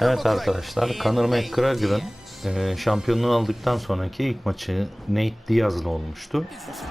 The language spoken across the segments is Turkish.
Evet arkadaşlar, Conor McGregor'ın e, şampiyonluğu aldıktan sonraki ilk maçı Nate Diaz'la olmuştu.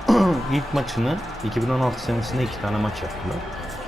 ilk maçını 2016 senesinde iki tane maç yaptılar.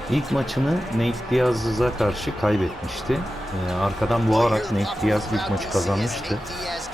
İlk maçını Nate Diaz'a karşı kaybetmişti. E, arkadan boğarak Nate Diaz ilk maçı kazanmıştı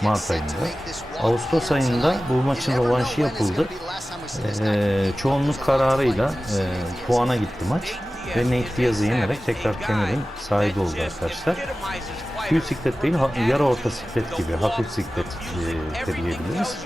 Mart ayında. Ağustos ayında bu maçın rövanşı yapıldı. E, çoğunluk kararıyla e, puana gitti maç ve Nate Diaz'ı yenerek tekrar kemerin sahibi oldu arkadaşlar. Büyük siklet değil, yarı orta siklet gibi, hafif siklet e, de diyebiliriz.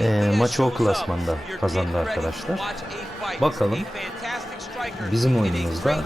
E, maçı o klasmanda kazandı arkadaşlar. Bakalım bizim oyunumuzda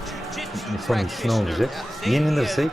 sonuç ne olacak? Yenilirsek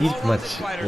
ilk maç e,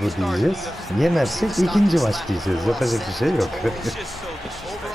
bu diyeceğiz. Yenersek ikinci maç diyeceğiz. Yapacak bir şey yok.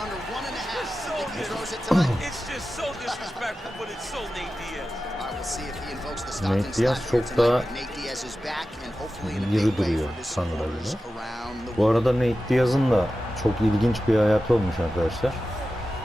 Nate Diaz çok daha iri duruyor Sanır'a göre. Bu arada Nate Diaz'ın da çok ilginç bir hayatı olmuş arkadaşlar.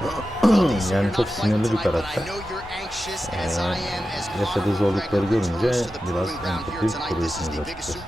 yani çok sinirli bir karakter. Ee, yaşadığı zorlukları görünce biraz empati kuruyorsunuz açıkçası.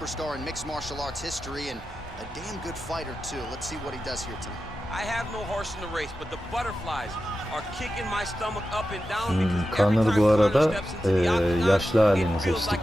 I have no horse in the race, but the butterflies Hmm, time bu arada, octagon, yaşlı halini seçtik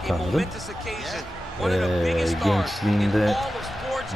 biggest stars gençliğinde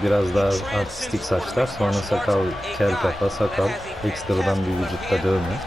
Biraz daha artistik saçlar, sonra sakal, kel kafa, sakal, ekstradan bir vücutta dövme.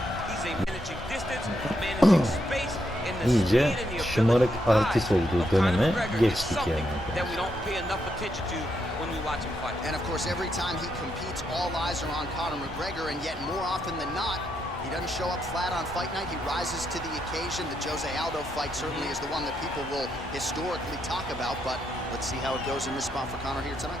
İyice şımarık ability to artist olduğu döneme geçtik yani that we don't pay enough attention to when we watch him fight. And of course, every time he competes, all eyes are on Conor McGregor, and yet more often than not, he doesn't show up flat on fight night. He rises to the occasion. The Jose Aldo fight certainly is the one that people will historically talk about, but let's see how it goes in this spot for Conor here tonight.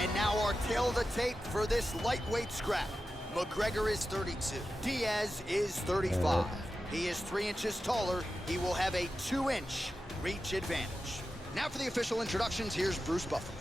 And now our tail of the tape for this lightweight scrap. McGregor is 32. Diaz is 35. He is three inches taller. He will have a two-inch reach advantage. Now for the official introductions, here's Bruce Buffer.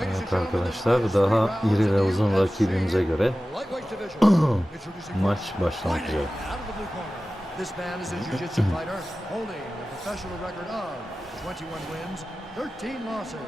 Evet arkadaşlar daha iri ve uzun rakibimize göre maç başlamak üzere. This man is a jiu-jitsu fighter holding a professional record of 21 wins, 13 losses.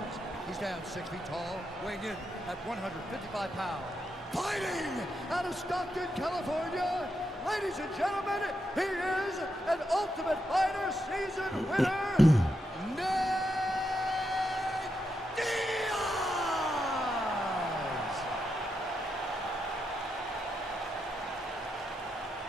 He down 6 feet tall, weighing in at 155 pounds. Fighting out of Stockton, California, ladies and gentlemen, he is an Ultimate Fighter season winner, Nate Diaz!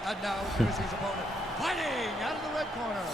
And now here's his opponent, fighting out of the red corner.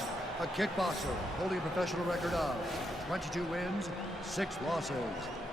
A kickboxer holding a professional record of 22 wins, 6 losses.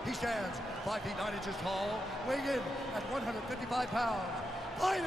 He stands 5 feet 9 inches tall, weighing in at 155 pounds. Fighting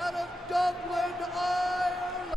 out of Dublin, Ireland,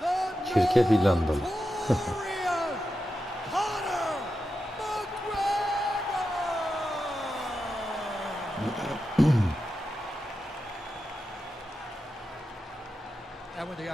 the Çirkef İrlandalı.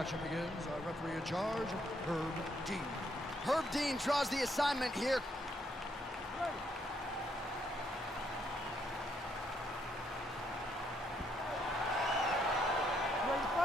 Action begins, our referee in charge, Herb Dean. Herb Dean draws the assignment here.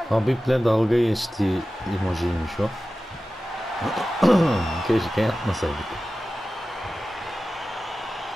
Habib'le dalga geçtiği emojiymiş o. Keşke yapmasaydık.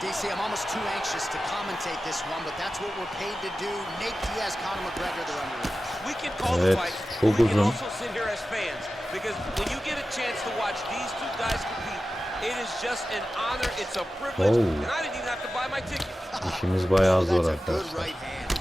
DC, I'm almost too anxious to commentate this one, but that's what we're paid to do. Nate Diaz, Conor McGregor, they're under. We can call the Evet, fight. çok We can uzun. also sit here as fans because when you get a chance to watch these two guys compete, it is just an honor. It's a privilege, Oh. and I didn't even have to buy my ticket. İşimiz bayağı zor That's a good arkadaşlar. right hand.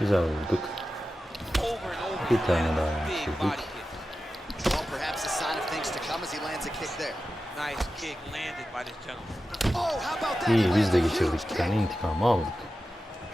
Güzel vurduk. Over and. Bir tane daha big İyi He biz de geçirdik bir tane intikamı aldık.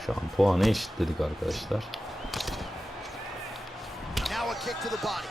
Şu an puanı eşitledik arkadaşlar. Now a kick to the body.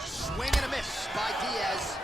Swing and a miss by Diaz.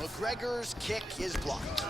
McGregor's kick is blocked.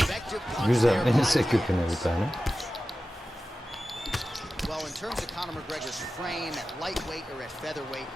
Effective punch Güzel. Ense köküne bir tane. Well, know, in terms of Conor McGregor's frame at lightweight or at featherweight,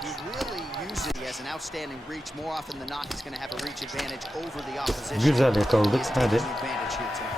he really uses it as an outstanding reach. More often than not, he's going to have a reach advantage over the opposition. Güzel yakaladık. Hadi. taking advantage here tonight.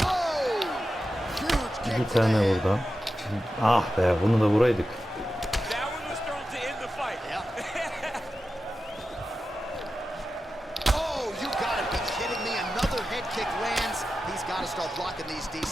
Oh! Bir tane head. buradan. Ah be bunu da vuraydık.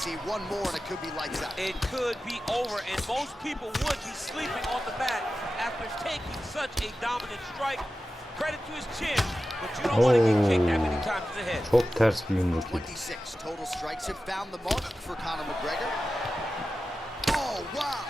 DC. One more and it could be lights out. It could be over, and most people would be sleeping on the mat after taking such a dominant strike. Credit to his chin, but you don't want to get kicked that many Oh. times in the head. Çok ters bir yumruk yedi. 26 total strikes have found the mark for Conor McGregor. Oh, wow.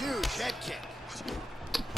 Huge head kick.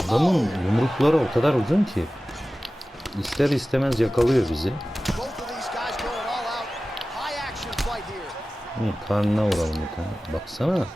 Adamın yumrukları o kadar uzun ki. ister istemez yakalıyor bizi. Hı, karnına vuralım bir tane. Baksana.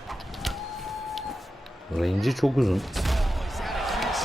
Range'i çok uzun.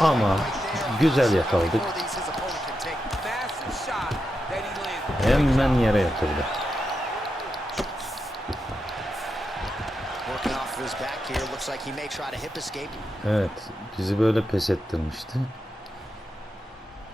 Ama güzel yakaladık. Hemen yere yatırdı. Evet, bizi böyle pes ettirmişti.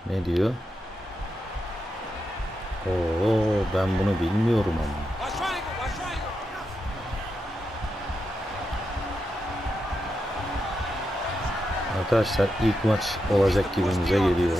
Ne diyor? Oo, ben bunu bilmiyorum ama. Arkadaşlar ilk maç olacak gibimize geliyor.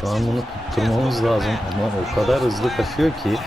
Şu an bunu tutturmamız lazım ama o kadar hızlı kaçıyor ki.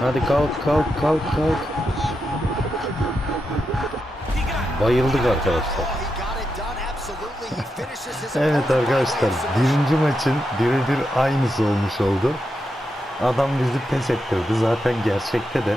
Hadi kalk kalk kalk kalk. Bayıldık arkadaşlar. Evet arkadaşlar birinci maçın birebir aynısı olmuş oldu. Adam bizi pes ettirdi. Zaten gerçekte de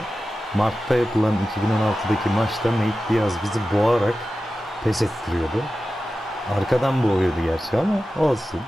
Mart'ta yapılan 2016'daki maçta Nate Diaz bizi boğarak pes ettiriyordu. Arkadan boğuyordu gerçi ama olsun.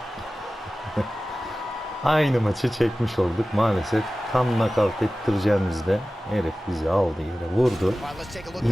Aynı maçı çekmiş olduk maalesef. Tam nakavt ettireceğimizde herif bizi aldı yere vurdu.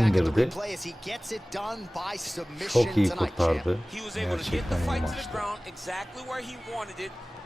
İndirdi. Çok iyi kurtardı. Gerçekten iyi maçtı.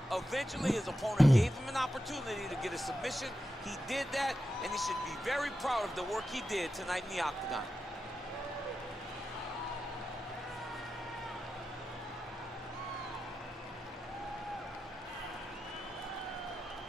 Ground exactly where he wanted it. Eventually, his opponent gave him an opportunity to get a submission. He did that, and he should be very proud of the work he did tonight in the octagon.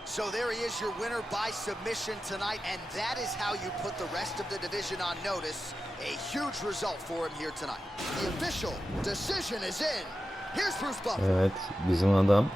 So there he is, your winner by submission tonight, and that is how you put the rest of the division on notice. A huge result for him here tonight. The official decision is in. Here's Bruce Buffer. Evet bizim adam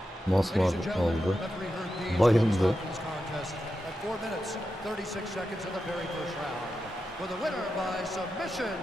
heard these Bayıldı. results of this contest at 4 minutes 36 seconds in the very first round. For the winner by submission,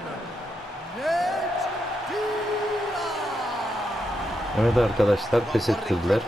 Nate Diaz. Evet arkadaşlar pes ettirdiler.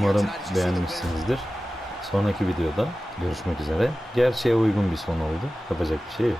Umarım beğenmişsinizdir. Sonraki videoda görüşmek üzere. Gerçeğe uygun bir son oldu. Yapacak bir şey yok.